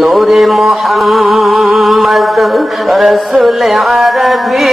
নূরে মোহাম্মদ রসুল আরবি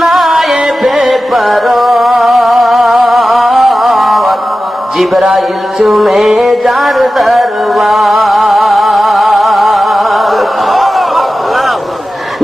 নায়েবে পরোয়ার। জিব্রাইল চুমে যার দরবার।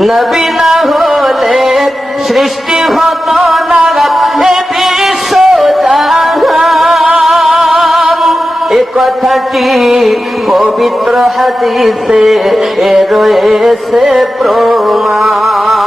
নবী না হলে সৃষ্টি হতো না কথাটি পবিত্র হাদিসে রয়েছে প্রমাণ।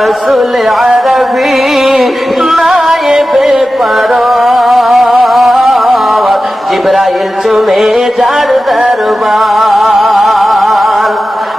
রসুল আরবি নায়েবে পরোয়ার জিবরাইল জমে যার দরবার।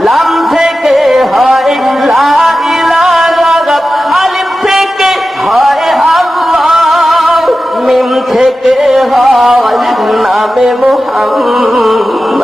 লাম থেকে হয় লা ইলাহা আলিফ থেকে হয় আল্লাহ মিম থেকে হয় নামে মোহাম্মদ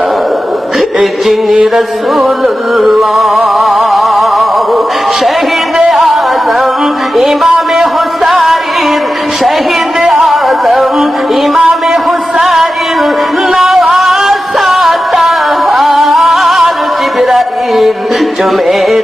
যিনি রসুল্লাহ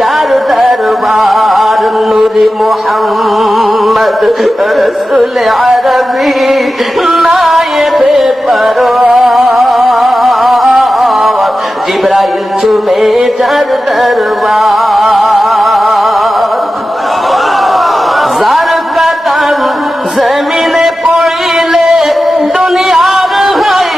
যার দরবার নুরি মোহাম্মদ রসুল আরবি নায়েবে পরওয়ার। জিব্রাইল চুমে যার দরবার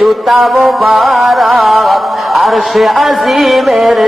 জুতা মুবারক আর সে আজিমের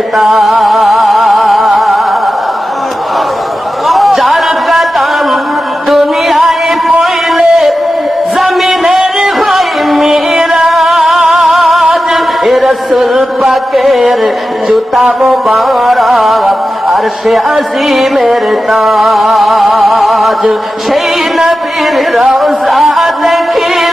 এ রসুল পাকের জুতা মুবারক আর সে আজিমের তাজ। সেই নবীর সেই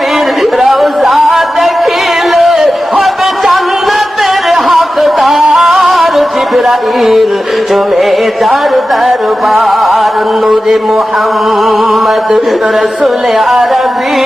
নবীর রওজা দেখিলে হবে জান্নাতের হকদার জিব্রাইল। চুমে যার দরবার নূরে মোহাম্মদ রসুল আরবি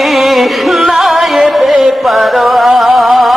নায়েবে পরোয়ার।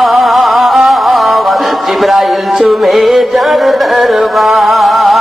জিব্রাইল চুমে যার দরবার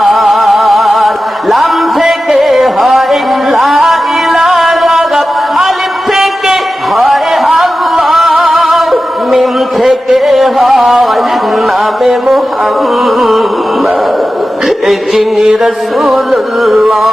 যিনি রসুল্লাহ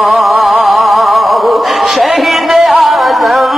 শহীদ আজম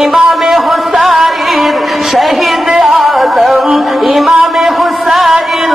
ইমামে হুসাইন, শহীদ আজম ইমামে হুসাইন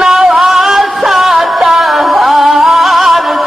নওয়াসাতাহার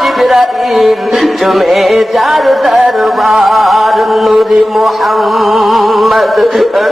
জিবরাইল জুমে যার দরবার নূরি মোহাম্মদ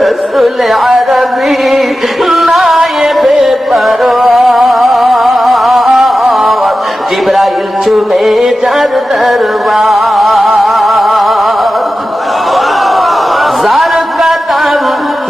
রসুল আরবি, নায়েবে পরোয়ার চুমে যার দরবার। কদম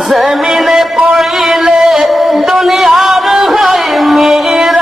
জমিনে পড়িলে দুনিয়ার হয় মিরাজ।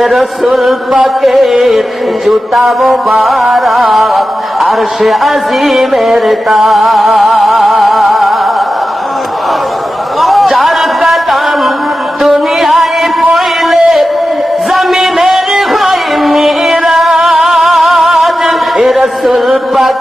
এ রসুল পাকের জুতা মুবারক আর সে আজিমের তাজ।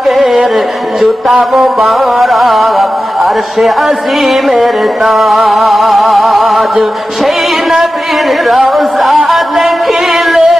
পাকের জুতা মুবারক, আর সে আজিমের তাজ। সেই নবীর রওজা দেখিলে,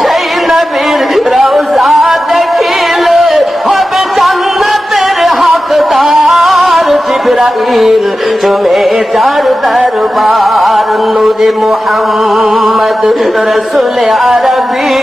সেই নবীর রওজা দেখিলে হবে জান্নাতের হকদার জিব্রাইল চুমে যার দরবার, নূরে মোহাম্মদ রসুল আরবি,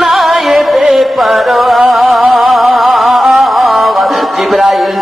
নায়েবে পরোয়ার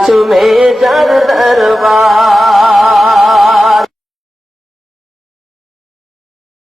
চুমে যার